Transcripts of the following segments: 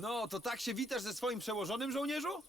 No, to tak się witasz ze swoim przełożonym żołnierzu?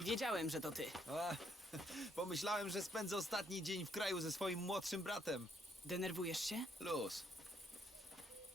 Wiedziałem, że to ty. A, pomyślałem, że spędzę ostatni dzień w kraju ze swoim młodszym bratem. Denerwujesz się? Luz.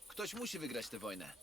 Ktoś musi wygrać tę wojnę.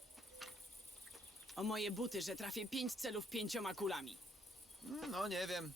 O moje buty, że trafię pięć celów pięcioma kulami. No, nie wiem.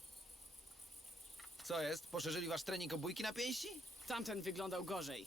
Co jest? Poszerzyli wasz trening o bójki na pięści? Tamten wyglądał gorzej.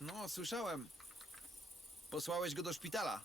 No, słyszałem. Posłałeś go do szpitala.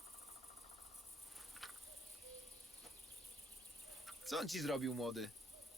Co on ci zrobił, młody?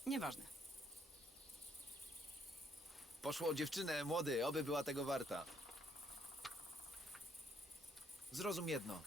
Nieważne. Poszło o dziewczynę, młody, oby była tego warta. Zrozum jedno.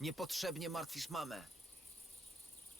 Niepotrzebnie martwisz mamę.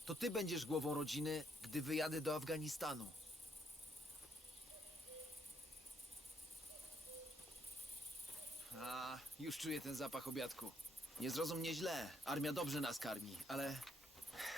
To ty będziesz głową rodziny, gdy wyjadę do Afganistanu. A, już czuję ten zapach obiadku. Nie zrozum mnie źle. Armia dobrze nas karmi, ale...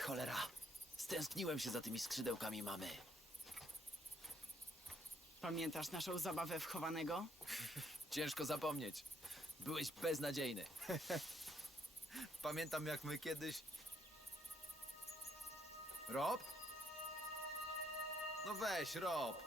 Cholera. Stęskniłem się za tymi skrzydełkami mamy. Pamiętasz naszą zabawę w chowanego? Ciężko zapomnieć. Byłeś beznadziejny. Pamiętam jak my kiedyś. Rob? No weź, Rob.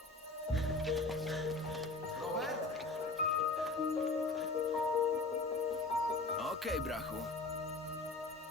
Okej, brachu.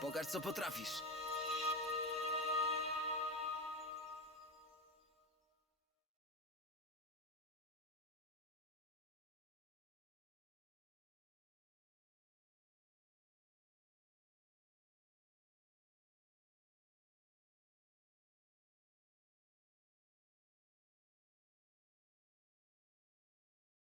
Pokaż co potrafisz.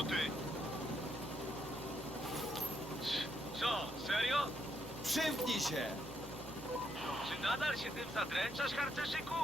Minuty. Co, serio? Przymknij się! Czy nadal się tym zadręczasz, harcerzyku?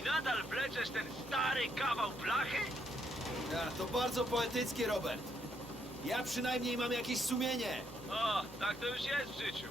I nadal wleczesz ten stary kawał blachy? Ja, to bardzo poetyckie, Robert. Ja przynajmniej mam jakieś sumienie. O, tak to już jest w życiu.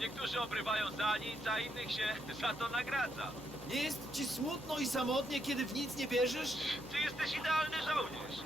Niektórzy obrywają za nic, a innych się za to nagradza. Nie jest ci smutno i samotnie, kiedy w nic nie wierzysz? Ty jesteś idealny żołnierz.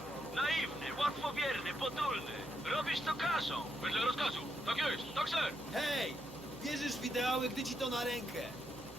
Potulny. Robisz co każą. Wedle rozkazu. Tak jest, tak ser. Hej! Wierzysz w ideały, gdy ci to na rękę.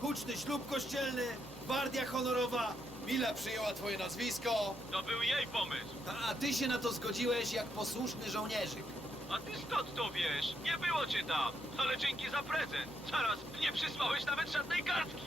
Huczny ślub kościelny, gwardia honorowa, Mila przyjęła twoje nazwisko, To był jej pomysł. a ty się na to zgodziłeś jak posłuszny żołnierzyk. A ty skąd to wiesz? Nie było cię tam. Ale dzięki za prezent. Zaraz nie przysłałeś nawet żadnej kartki.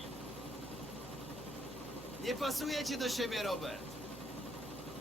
Nie pasujecie do siebie, Robert.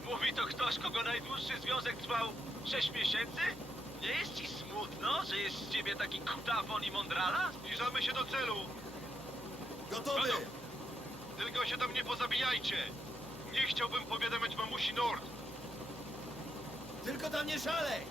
Mówi to ktoś, kogo najdłuższy związek trwał 6 miesięcy? Nie jest ci smutno, że jest z ciebie taki kutafon i mądrala? Zbliżamy się do celu. Gotowy! Tylko się tam nie pozabijajcie. Nie chciałbym powiadamiać mamusi Nord. Tylko tam nie szalej!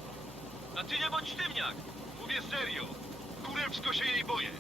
A ty nie bądź sztywniak. Mówię serio. Kurewsko się jej boję.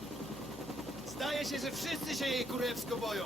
Zdaje się, że wszyscy się jej kurewsko boją.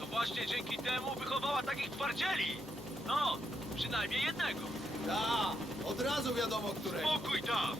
No właśnie dzięki temu wychowała takich twardzieli. No, przynajmniej jednego. Ta, od razu wiadomo, której. Spokój tam!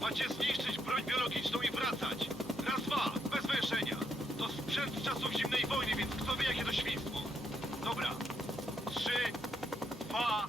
Macie zniszczyć broń biologiczną i wracać. Raz, dwa, bez węszenia. To sprzęt z czasów zimnej wojny, więc kto wie jakie to świństwo. Dobra. Trzy, dwa,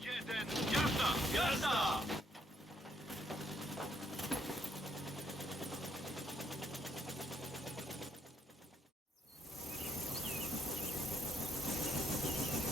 jeden, jazda! Jazda!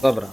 Dobra.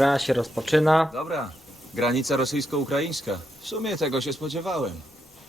Gra się rozpoczyna. Dobra, granica rosyjsko-ukraińska. W sumie tego się spodziewałem.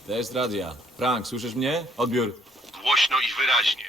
Test radia. Frank, słyszysz mnie? Odbiór. Głośno i wyraźnie.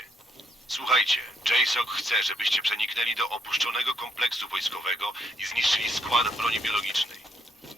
Słuchajcie, JSOC chce, żebyście przeniknęli do opuszczonego kompleksu wojskowego i zniszczyli skład broni biologicznej.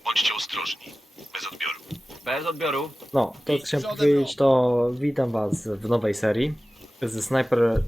Bądźcie ostrożni. Bez odbioru. Bez odbioru. No, to co chciałem powiedzieć, to witam was w nowej serii. ze Sniper...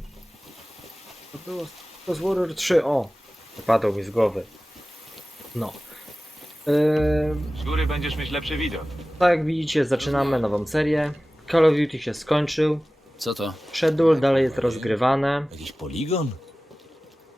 To było... To z Warrior 3, o! Wypadło mi z głowy. No. Yy, Z góry będziesz mieć lepszy widok. tak jak widzicie, zaczynamy nową serię. Call of Duty się skończył. Co to? Schedule dalej jest rozgrywane. Jakiś poligon?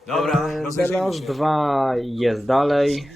Eee, The Last 2 jest dalej.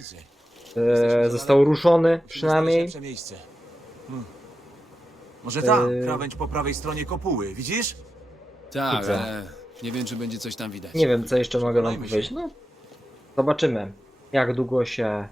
Eee, został ruszony przynajmniej. miejsce. Hmm. Może ta Yy. krawędź po prawej stronie kopuły, widzisz? Tak, Widzę. ale nie wiem, czy będzie coś tam widać. Nie wiem co jeszcze mogę wam powiedzieć. No, zobaczymy, jak długo się.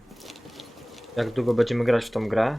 Jak długo będziemy grać w tą grę.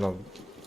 No,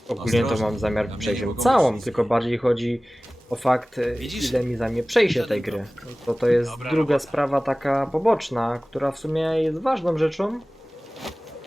ogólnie to mam zamiar przejść ją całą, tylko bardziej chodzi o fakt, y, Widzisz? ile mi zajmie przejście tej gry. To to jest Dobra druga robota. sprawa taka poboczna, która w sumie jest ważną rzeczą.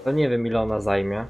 To nie wiem ile ona zajmie.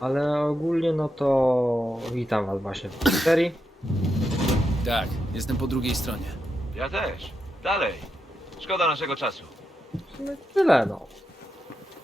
Ale ogólnie no to witam was właśnie w tej serii. Tak, jestem po drugiej stronie. Ja też. Dalej. Szkoda naszego czasu. Sumie tyle no.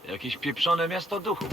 Jakieś pieprzone miasto duchów.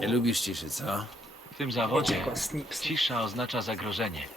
Nie lubisz ciszy, co? W tym zawodzie Snips. cisza oznacza zagrożenie.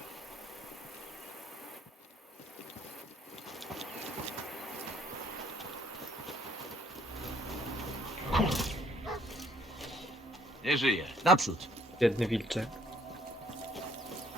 Nie żyje. Naprzód. Biedny wilczek.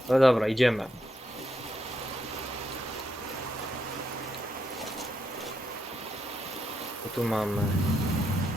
No dobra, idziemy. Tu mamy?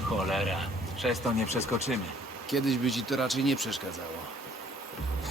Cholera. Przez to nie przeskoczymy. Kiedyś by ci to raczej nie przeszkadzało.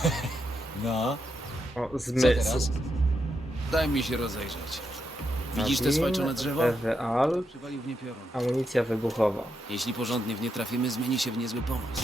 No, O, co zmysł. teraz? Daj mi się rozejrzeć. Widzisz te Kabin, swajczone drzewo? EWAL, Przywalił w nie piorun. amunicja wybuchowa. Jeśli porządnie w nie trafimy, zmieni się w niezły pomysł.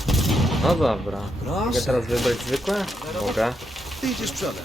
No dobra. Mogę Proszę. teraz wybrać zwykłe? Mogę. Ty idziesz przodem.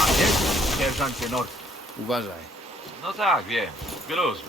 A jest? Sierżancie Nord. Uważaj. No tak, wiem. Wyluzuj.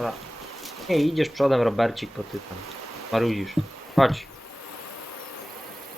Dobra. Nie, idziesz przodem, Robercik, bo ty tam marudzisz. Chodź.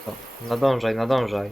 O, nadążaj, nadążaj.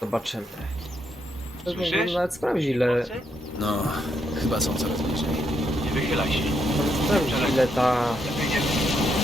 Zobaczymy. Słyszysz? Nawet sprawdzić ile, No, chyba są coraz bliżej. Nie wychylaj się. sprawdzić ile ta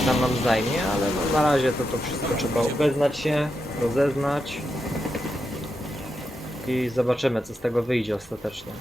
tam nam zajmie, ale no, na razie to to wszystko trzeba obeznać się, rozeznać i zobaczymy co z tego wyjdzie ostatecznie.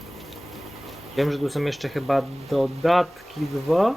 Wiem, że tu są jeszcze chyba dodatki dwa,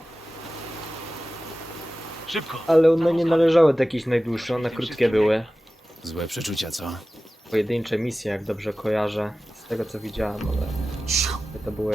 Szybko. ale one nie należały do jakichś najdłuższych, one krótkie były. Złe przeczucia, co? Pojedyncze misje, jak dobrze kojarzę, z tego co widziałem, ale to były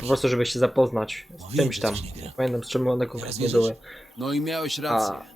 po prostu, żeby się zapoznać z czymś tam. Pamiętam z czym one konkretnie były. No i miałeś rację. A,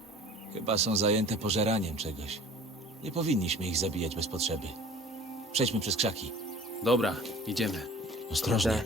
Chyba są zajęte pożeraniem czegoś. Nie powinniśmy ich zabijać bez potrzeby. Przejdźmy przez krzaki. Dobra, idziemy. Ostrożnie.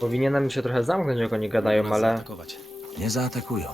Powinienem się trochę zamknąć, jak oni gadają, ale zaatakować. Nie zaatakują.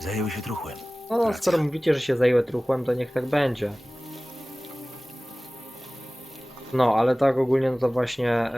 Zajęły się truchłem. no, no skoro mówicie, że się zajęły truchłem, to niech tak będzie. No, ale tak ogólnie, no to właśnie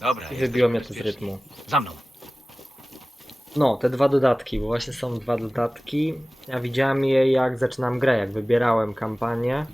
Dobra. yy, wybiło mnie to z rytmu. Za mną. No, te dwa dodatki, bo właśnie są dwa dodatki. Ja widziałem je jak zaczynam grę, jak wybierałem kampanię.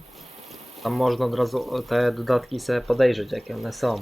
Tam można od razu te dodatki sobie podejrzeć, jakie one są.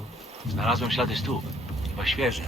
Znalazłem ślady stóp. Chyba świeże.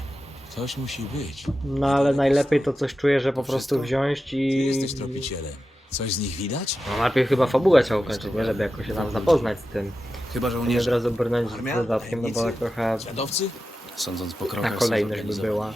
Coś musi być. No ale najlepiej to coś czuję, że po prostu wziąć Ty i... jesteś tropicielem. Coś z nich widać? No najpierw chyba fabułę trzeba ukończyć, nie? Żeby jakoś się tam zapoznać z tym. Chyba Nie od żołnierze. razu brnąć z Armia? dodatkiem, no bo tak trochę Śladowcy? Sądząc po na krokach są kolejność by zorganizowani. była.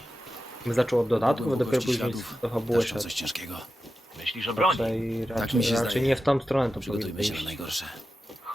Bym zaczął od dodatków, a dopiero Głębokości później śladów do fabuły szedł. coś ciężkiego. Myślisz o broni? Raczej, Tak mi raczej, się raczej zdaje. nie w tą stronę to powinno Przygotujmy się na iść. najgorsze.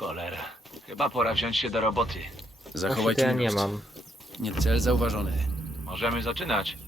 Cholera. Chyba pora wziąć się do roboty. Właśnie Zachowaj to ja nie czujność. mam. Nie cel zauważony. Możemy zaczynać.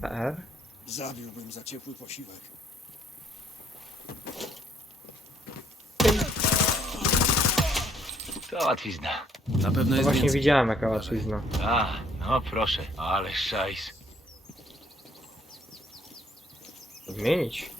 PR? Zabiłbym za ciepły posiłek. To łatwizna. Na pewno No jest właśnie więcej. widziałem jaka łatwizna. A, no proszę. Ale szajs. Zmienić.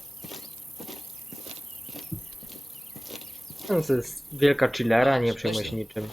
No, To jest wielka chillera, nie przejmuj się niczym.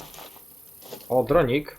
O, dronik.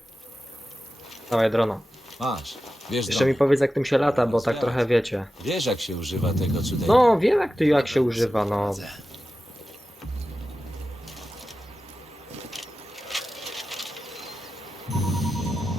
Dawaj drona. Masz. Wiesz, Jeszcze mi powiedz jak tym się lata, bo tak trochę wiecie. Wiesz jak się używa tego cudeńka. No, wiem jak ty jak się używa, no.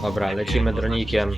Dobra, lecimy dronikiem.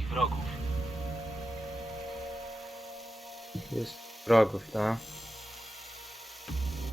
Jest wrogów, tak?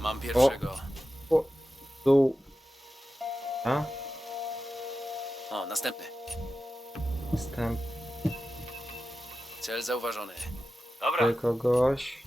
Mam pierwszego. O, tu. A? O, następny. Wstęp Cel zauważony. Dobra, kogoś.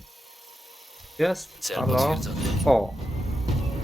Jest? Cel Halo? potwierdzony. O,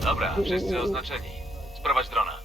dobra. Wszyscy oznaczeni. Sprowadź drona.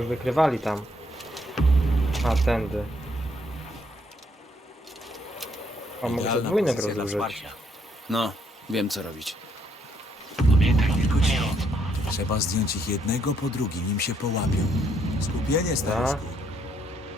już wykrywali tam. A, tędy. A mogę Idealna podwójne pozycja dla rozłożyć. wsparcia. No, wiem co robić. Pamiętaj, tylko cicho. Trzeba zdjąć ich jednego po drugim, nim się połapią. Skupienie, starosku.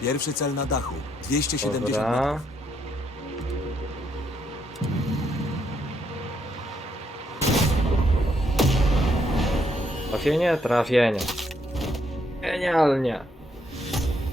Pierwszy cel na dachu. 270 metrów. Dobra. Trafienie? Trafienie. Genialnie.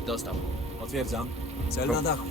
Dostał. Potwierdzam. Cel na dachu.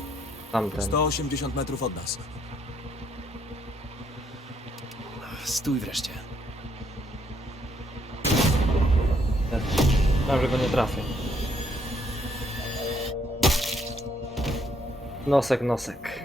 Tamten. 180 metrów od nas. Stój wreszcie. Znam, że go nie trafię. Nosek, nosek.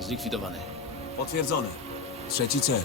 Zlikwidowany. Potwierdzony. Trzeci cel.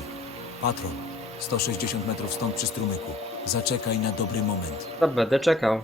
Patron. 160 metrów stąd przy strumyku. Zaczekaj na dobry moment. To będę czekał.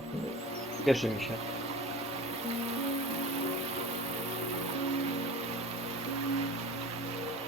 Cieszy mi się.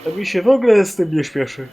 To mi się w ogóle z tym nie śpieszy.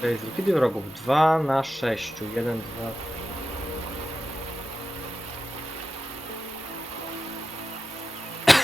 To jest zlikwiduj wrogów 2 na 6. 1,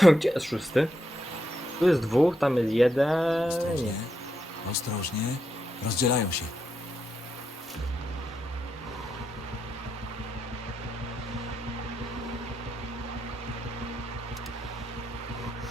2. Gdzie jest szósty? Tu jest dwóch, tam jest jeden. Ostrożnie. Nie. Ostrożnie. Rozdzielają się.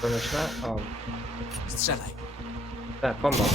To myślę? O, Strzelaj. te, pomoc.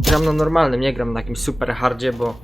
Gram na normalnym, nie gram na jakimś super hardzie, bo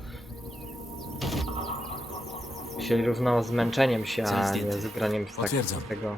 się równało zmęczeniem się, a nie z graniem z, tak, z tego.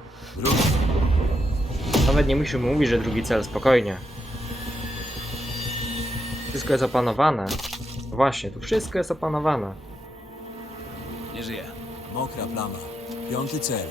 Nawet nie musimy mówić, że drugi cel, spokojnie. Wszystko jest opanowane. Właśnie, tu wszystko jest opanowane. Nie żyje. Mokra plama. Piąty cel.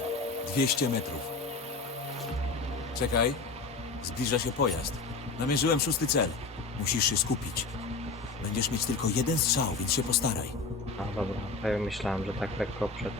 200 metrów. Czekaj. Zbliża się pojazd. Namierzyłem szósty cel. Musisz się skupić. Będziesz mieć tylko jeden strzał, więc się postaraj. A dobra, to ja myślałem, że tak lekko przed.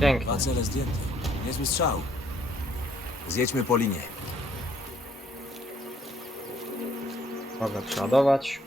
Pięknie. Dwa cele zdjęte. Niezły strzał. Zjedźmy po linie. Mogę przeładować.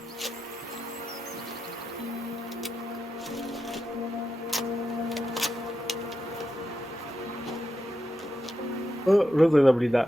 O, rzucaj do blida.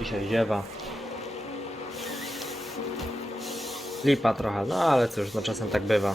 Dzisiaj ziewa. Lipa trochę, no ale cóż, no czasem tak bywa.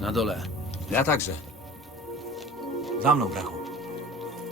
Na dole. Ja także. Za mną, brachu.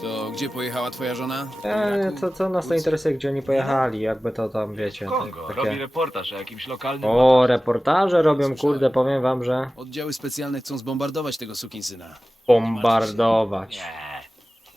To gdzie pojechała twoja żona? Eee, co, co nas to interesuje, gdzie oni pojechali, jakby to tam, wiecie, tak, Kongo. Robi takie... reportaż o jakimś lokalnym... O, reportaże robią, kurde, powiem wam, że Oddziały specjalne chcą zbombardować tego sukinsyna. bombardować. Nie.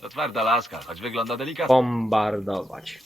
To twarda laska, choć wygląda delikatnie. Bombardować.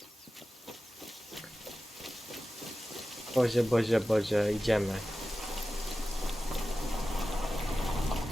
Bozie, bozie, bozie, idziemy.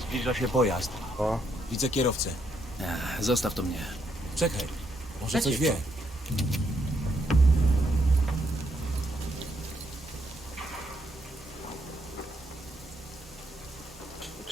Zbliża się pojazd. O, Widzę kierowcę. Ech, zostaw to mnie. Czekaj. Może coś wie.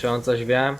czy on coś wie?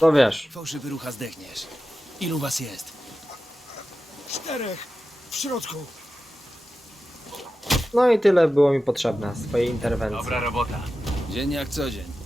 To wiesz. Fałszywy rucha zdechniesz. Ilu was jest? Czterech w środku. No i tyle było mi potrzebne, swojej interwencji. Dobra robota. Dzień jak co dzień.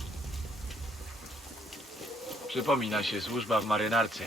Przypomina się służba w marynarce.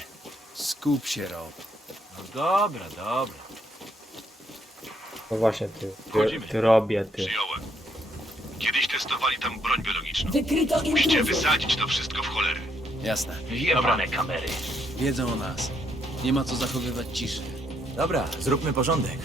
Skup się, Rob. No dobra, dobra. No właśnie, ty, ty, Wchodzimy. ty robię, ty. Przyjąłem. Kiedyś testowali tam broń biologiczną. Wykryto Musicie intruzów. wysadzić to wszystko w cholery. Jasne. Jebane kamery. Wiedzą o nas. Nie ma co zachowywać ciszy. Dobra, zróbmy porządek.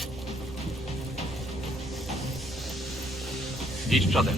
Idź przodem.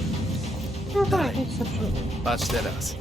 Patrz teraz.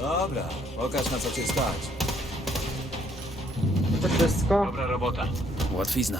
Dobra, pokaż na co cię stać. To wszystko? Dobra robota. Łatwizna.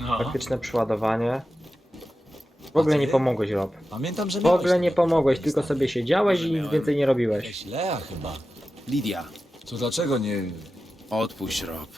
No. Faktyczne przeładowanie. W ogóle nie pomogłeś, Rob. Pamiętam, że W miałeś ogóle nie takie pomogłeś, tylko sobie siedziałeś i nic więcej nie robiłeś. Jakaś Lea chyba. Lidia. To dlaczego nie... Odpuść, Rob.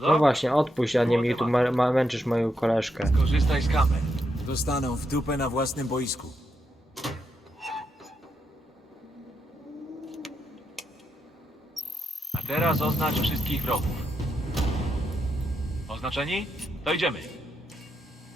No właśnie, odpuść, a nie mi tu męczysz moją koleżkę. Korzystaj z kamer. Dostaną w dupę na własnym boisku. A teraz oznacz wszystkich wrogów. Oznaczeni? To idziemy.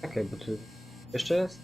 Okej, bo tu jeszcze jest?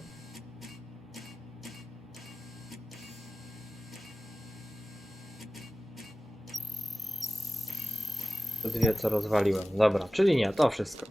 To dwie co rozwaliłem. Dobra, czyli nie, to wszystko.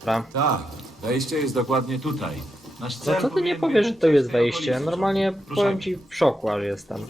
Dobra. Tak, wejście jest dokładnie tutaj. Nasz No cel co ty nie powinien powiesz, że być to jest w tej wejście? okolicy. Normalnie Ruszajmy. powiem ci w szoku, aż jestem.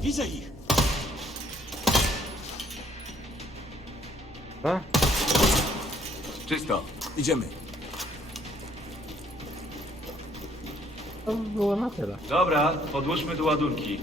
Widzę ich! Czysto. Idziemy. To było na tyle. Dobra, podłóżmy tu ładunki.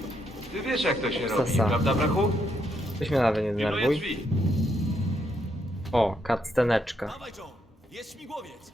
Ty wiesz jak to się robi, Sasa. prawda brachu? Weź mnie nawet nie Pilnuję denerwuj. drzwi. O, cutsceneczka. Dawaj, John! Jest śmigłowiec!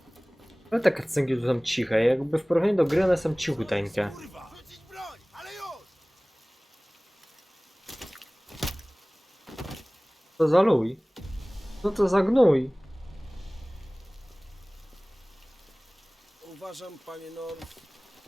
Ale te cutscenki tu są ciche, jakby w porównaniu do gry one są cichuteńkie. Co za luj? Co to za gnój? Uważam, panie North,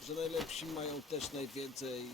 że najlepsi mają też najwięcej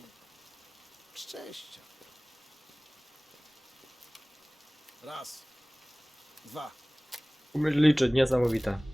szczęścia. Raz. Dwa. Umiesz liczyć, niesamowite.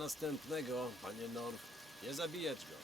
Następnego, panie North. Nie zabijać go.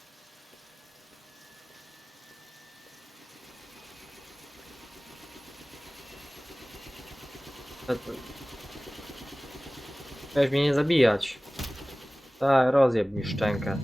Weź mnie nie zabijać. Tak, rozjeb mi szczękę.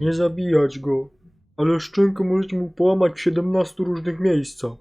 Nie zabijać go. Ale szczękę możecie mu połamać w 17 różnych miejscach.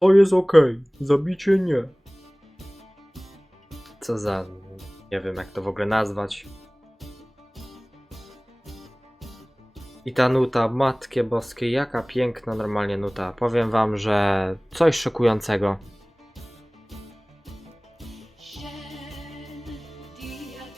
To jest okej. Zabicie nie. Co za... Nie wiem jak to w ogóle nazwać. I ta nuta, matkie boskie, jaka piękna normalnie nuta. Powiem wam, że coś szokującego.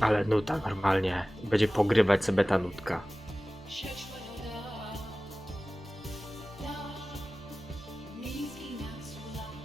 Ale nuta normalnie. Będzie pogrywać sobie ta nutka.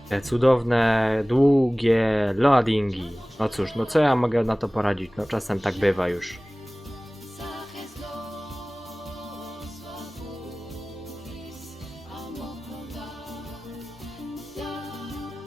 Te cudowne, długie loadingi. No cóż, no co ja mogę na to poradzić? No czasem tak bywa już.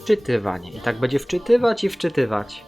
Wczytywanie. I tak będzie wczytywać i wczytywać.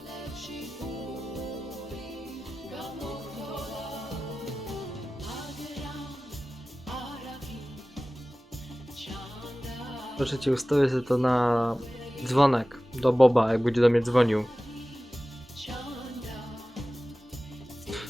Proszę cię, ustawię sobie to na dzwonek do Boba, jak będzie do mnie dzwonił.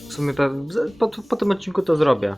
W sumie pewnie po, po tym odcinku to zrobię.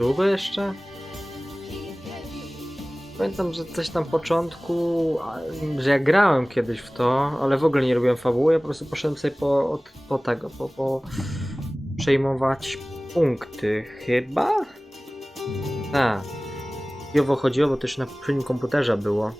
Długo jeszcze? Pamiętam, że coś tam początku, że ja grałem kiedyś w to, ale w ogóle nie robiłem fabuły, ja po prostu poszedłem sobie po, od, po tego, po, po przejmować punkty, chyba? Tak. Kijowo chodziło, bo już na poprzednim komputerze było.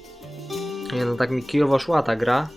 Nie no, tak mi kijowo szła ta gra.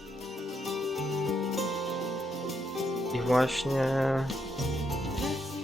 I właśnie...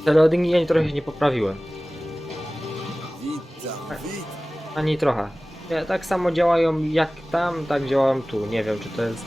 Te loadingi ani trochę nie poprawiły. Ani trochę. Nie, tak samo działają jak tam, tak działają tu. Nie wiem, czy to jest.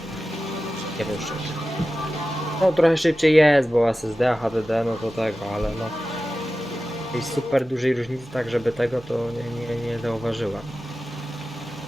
Nie wiem szczerze. No trochę szybciej jest, bo SSD, HDD, no to tego, ale no. Jakiejś super dużej różnicy, tak żeby tego to nie, nie, nie zauważyłem.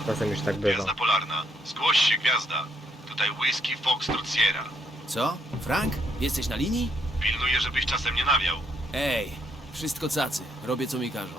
Czasem już tak bywa. Gwiazda polarna. Zgłoś się, gwiazda. Tutaj Whisky Foxtrot Sierra. Co? Frank? Jesteś na linii? Pilnuję, żebyś czasem nie nawiał. Ej, wszystko cacy. Robię co mi każą.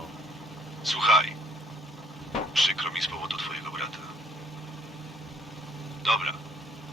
Słuchaj. Przykro mi z powodu twojego brata. Dobra.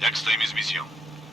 Jak stoimy z misją?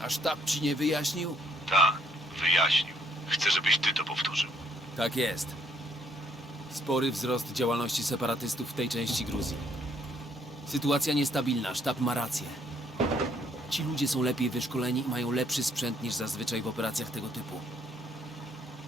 A sztab ci nie wyjaśnił? Ta, wyjaśnił. Chcę, żebyś ty to powtórzył. Tak jest. Spory wzrost działalności separatystów w tej części Gruzji. Sytuacja niestabilna, sztab ma rację. Ci ludzie są lepiej wyszkoleni i mają lepszy sprzęt niż zazwyczaj w operacjach tego typu.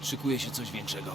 Szykuje się coś większego.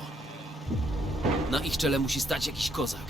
Na ich czele musi stać jakiś kozak.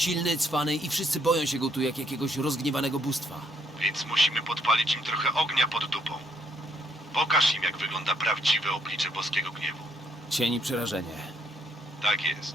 Silny, cwany i wszyscy boją się go tu jak jakiegoś rozgniewanego bóstwa. Więc musimy podpalić im trochę ognia pod dupą. Pokaż im, jak wygląda prawdziwe oblicze boskiego gniewu. Cień i przerażenie. Tak jest.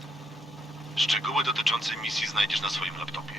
Szczegóły dotyczące misji znajdziesz na swoim laptopie.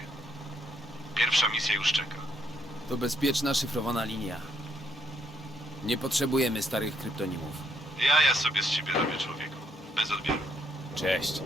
Pierwsza misja już czeka. To bezpieczna, szyfrowana linia. Nie potrzebujemy starych kryptonimów. Ja ja sobie z ciebie robię człowieku. Bez odbioru. Cześć.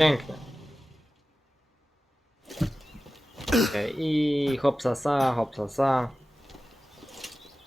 Pięknie. Okej, i hopsa sa, hopsa sa.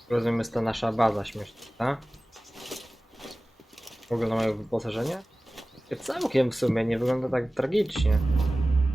Rozumiem, jest to nasza baza śmieszna. W ogóle moje wyposażenie? Całkiem w sumie, nie wygląda tak tragicznie.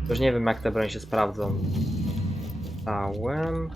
Już nie wiem jak te broń się sprawdzą. Stałem.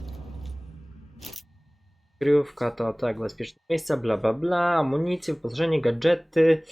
Kryjówka to tak, bezpieczne miejsca, bla bla bla, amunicje, wyposażenie, gadżety.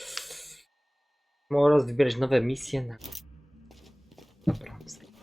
Oraz wybierać nowe misje na...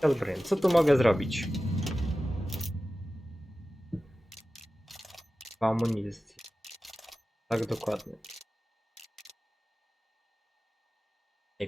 Dobra, co tu mogę zrobić? Amunicję. Tak dokładnie.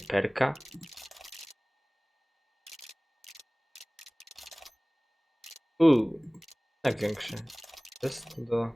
Perka. Uuu, tak większy. Jest do...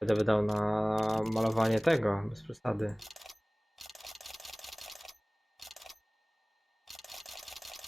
Będę wydał na malowanie tego, bez przesady.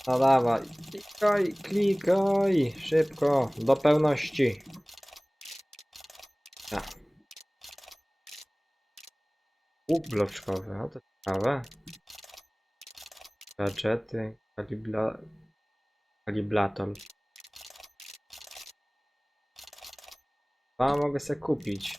No dawaj, klikaj, klikaj, szybko, do pełności. Tak. Łuk bloczkowy, no to ciekawe. Gadżety, kalibla... kaliblator. A mogę sobie kupić.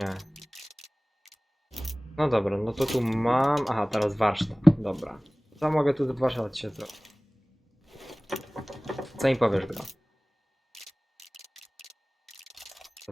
Nie. No dobra, no to tu mam... Aha, teraz warsztat, dobra. Co mogę tu w warsztacie zrobić? Co mi powiesz, gra?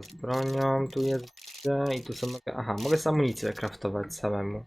Z bronią tu jest i tu są... Aha, mogę sobie amunicję craftować samemu.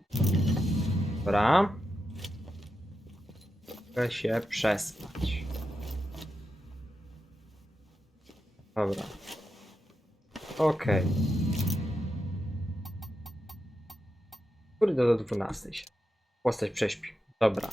Dobra. Mogę się przespać. Dobra. Okej. Kurde, do 12 się. Postać prześpi. Dobra.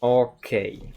Okej.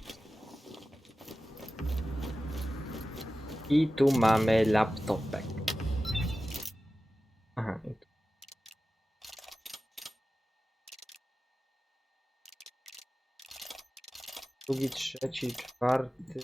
I tu mamy laptopek. Aha, i tu. Drugi, trzeci, czwarty.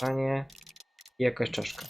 Panie. I jakaś czaszka.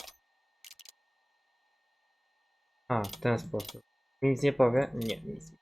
A, w ten sposób. Nic nie powie? Nie, nic.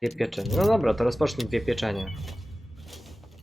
Dwie pieczenie. No dobra, to rozpocznij dwie pieczenie.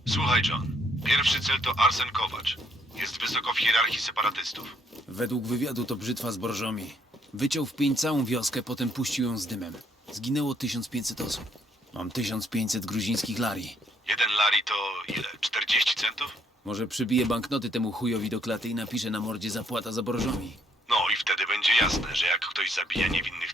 Słuchaj, John. Pierwszy cel to Arsen Kowacz. Jest wysoko w hierarchii separatystów. Według wywiadu to brzytwa z borżomi. Wyciął w pień całą wioskę, potem puścił ją z dymem. Zginęło 1500 osób. Mam 1500 gruzińskich lari. Jeden lari to ile? 40 centów? Może przybiję banknoty temu chujowi do klaty i napiszę na mordzie zapłata za borżomi. No i wtedy będzie jasne, że jak ktoś zabija niewinnych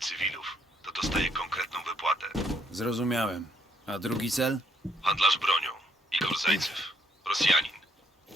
cywilów, to dostaje konkretną wypłatę. Zrozumiałem. A drugi cel? Handlarz bronią. Igor Zajcew. Rosjanin.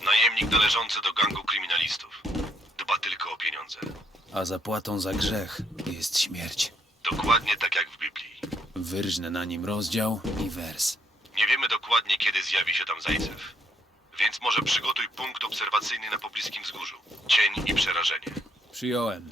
Najemnik należący do gangu kryminalistów. Dba tylko o pieniądze. A zapłatą za grzech jest śmierć. Dokładnie tak jak w Biblii. Wyrżnę na nim rozdział i wers. Nie wiemy dokładnie, kiedy zjawi się tam Zajcew. Więc może przygotuj punkt obserwacyjny na pobliskim wzgórzu. Cień i przerażenie. Przyjąłem.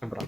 Dobra.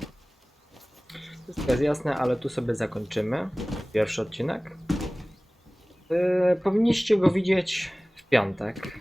Wszystko jest jasne, ale tu sobie zakończymy. Pierwszy odcinek. Yy, powinniście go widzieć piątek.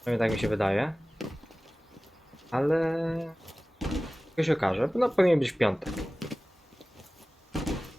Przynajmniej tak mi się wydaje. Ale... To się okaże. No powinien być w piątek.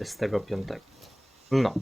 Z tego piątek. No.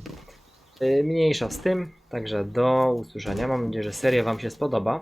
Yy, mniejsza z tym. Także do usłyszenia. Mam nadzieję, że seria Wam się spodoba.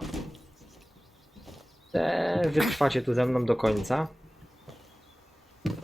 Eee, wytrwacie tu ze mną do końca.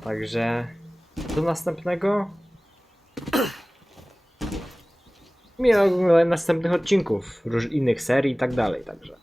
Także do następnego. Miłego następnych odcinków, róż innych serii i tak dalej, także.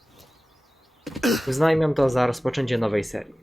Uznajmy to za rozpoczęcie nowej serii.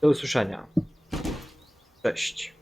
Do usłyszenia. Cześć.